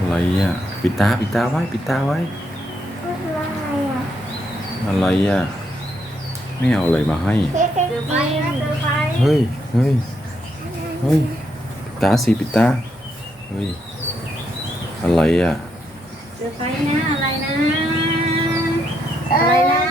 อะไรอะปิดตาปิดตาไว้ปิดตาไว้ อะไรอะอะไรอะไม่เอาอะไรมาให้เค้กไอเซอร์ไพรติส์มนะเซอร์ไพรส์เฮ้ยเฮ้ยเฮ้ยปิดตาสิปิดตาเฮ้ยอะไรอะเซอร์ไพรส์นะอะไรนะเออะไรอนะ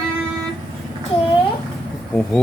เค้กโอ้โห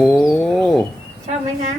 ชอบไหมคะ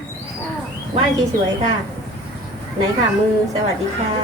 ไหว้ทีสวยค่ะ ไหนค่ะมือสวัสดีค่ะ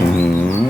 อืมอื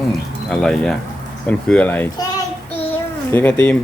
มอะไรอะ มันคืออะไร เค้กไอติมเค้กไอติม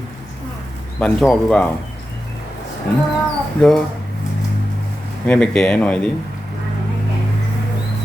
บันชอบหรือเปล่าหืมโอ้เด้อแม่ไปแกะหน่อยดิ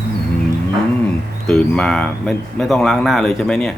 อืมตื่นมาไม่ไม่ต้องล้างหน้าเลยใช่ไหมเนี่ย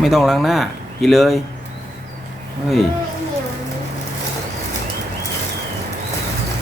ไม่ต้องล้างหน้า กินเลยเฮ้ยไม่หิว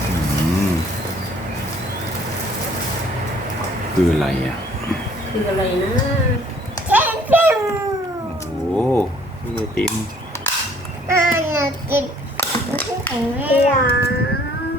อืมคืออะไรอะ คืออะไรนะเค้กไอติมโอ้โหนี่ไอติมอ่าอยากกินที่ไหนแม่ว้า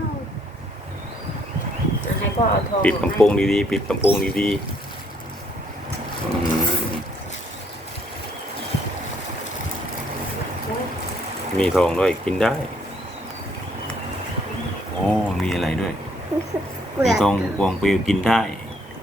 วอะให้พ่อเอาทองปิดกำโปรงดีๆปิดกำโปรงดีๆอืมมีทองด้วยกินได้โอ้มีอะไรด้วยเปลืมีอกทองกวางปิวกินได้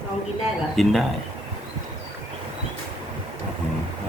ลองกินได้เหรอ กินได้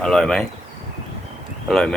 อร่อยไหม อร่อยไหม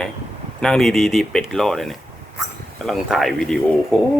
นั่งดีๆดีเป็ดรอดเลยเนี่ยกำลังถ่ายวิดีโอโอ้โห